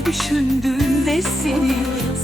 Her düşündüğümde seni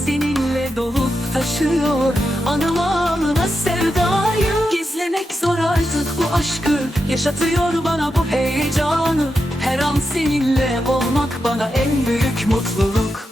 Seninle dolup taşıyor. Anam alına sevdayı Gizlemek zor artık bu aşkı Yaşatıyor bana bu heyecanı. Her an seninle olmak bana en büyük mutluluk.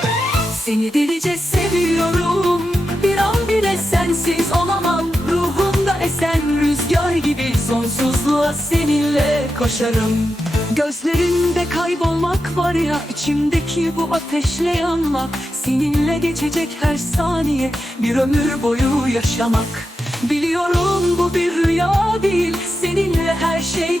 Seni delice seviyorum Bir an bile sensiz olamam. Ruhumda esen rüzgar gibi Sonsuzluğa seninle koşarım Gözlerinde kaybolmak var ya içimdeki bu ateşle yanmak Seninle geçecek her saniye Bir ömür boyu yaşamak. Biliyorum bu bir rüya değil Seninle her şey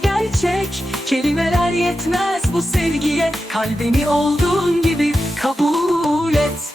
gerçek. Kelimeler yetmez bu sevgiye Kalbimi olduğun gibi kabul et.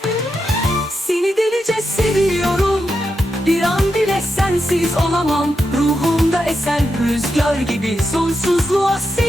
Seni delice seviyorum Bir an bile sensiz olamam. Ruhumda esen rüzgar gibi Sonsuzluğa seninle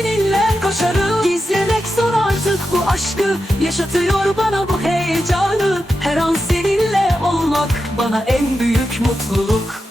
aşkı Yaşatıyor bana bu heyecanı. Her an seninle olmak Bana en büyük mutluluk.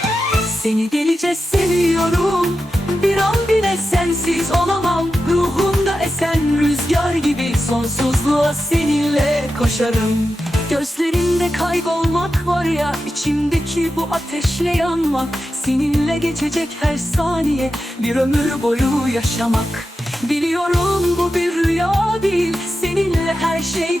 Seni delice seviyorum Bir an bile sensiz olamam. Ruhumda esen rüzgar gibi Sonsuzluğa seninle koşarım. Gözlerinde kaybolmak var ya içimdeki bu ateşle yanmak. Seninle geçecek her saniye Bir ömür boyu yaşamak Biliyorum bu bir rüya değil. Seninle her şey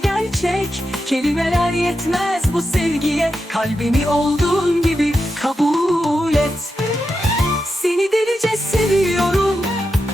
gerçek. Kelimeler yetmez bu sevgiye. Kalbimi olduğun gibi kabul et. Seni delice seviyorum.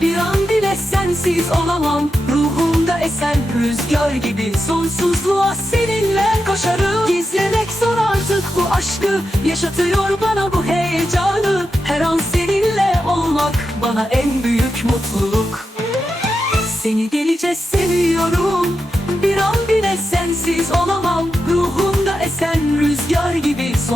Bir an bile sensiz olamam. Ruhumda esen rüzgar gibi Sonsuzluğa seninle koşarım. Gizlemek zor artık bu aşkı. Yaşatıyor bana bu heyecanı. Her an seninle olmak Bana en büyük mutluluk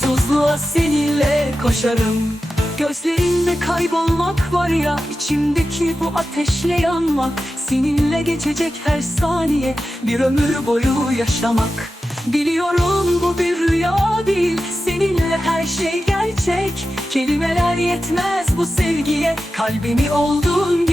Sonsuzluğa seninle koşarım. Gözlerinde kaybolmak var ya içimdeki bu ateşle yanmak. Seninle geçecek her saniye Bir ömür boyu yaşamak. Biliyorum bu bir rüya değil Seninle her şey gerçek. Kelimeler yetmez bu sevgiye Kalbimi olduğun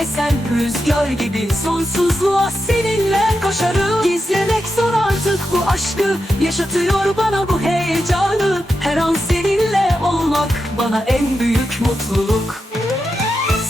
esen rüzgar gibi Sonsuzluğa seninle koşarım. Gizlemek zor artık bu aşkı Yaşatıyor bana bu heyecanı. Her an seninle olmak Bana en büyük mutluluk.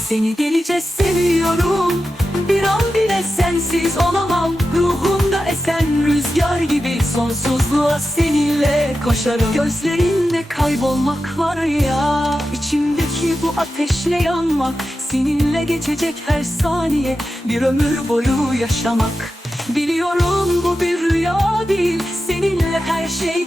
Seni delice seviyorum Bir an bile sensiz olamam. Ruhumda esen rüzgar gibi Sonsuzluğa seninle koşarım. Gözlerinde kaybolmak var ya içimdeki bu ateşle yanmak Seninle geçecek her saniye Bir ömür boyu yaşamak. Biliyorum bu bir rüya değil Seninle her şey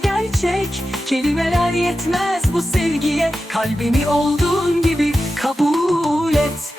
gerçek. Kelimeler yetmez bu sevgiye Kalbimi olduğun gibi kabul et.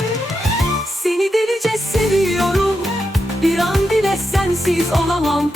Seni delice seviyorum Bir an bile sensiz olamam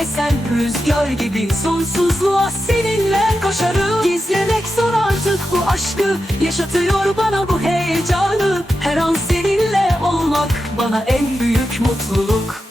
esen rüzgar gibi Sonsuzluğa seninle koşarım. Gizlemek zor artık bu aşkı Yaşatıyor bana bu heyecanı. Her an seninle olmak Bana en büyük mutluluk.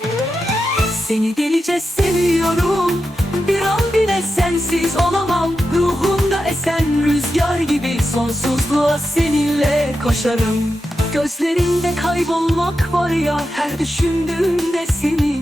Seni delice seviyorum Bir an bile sensiz olamam. Ruhumda esen rüzgar gibi Sonsuzluğa seninle koşarım. Gözlerinde kaybolmak var ya Her düşündüğümde seni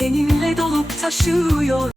Seninle dolup taşıyor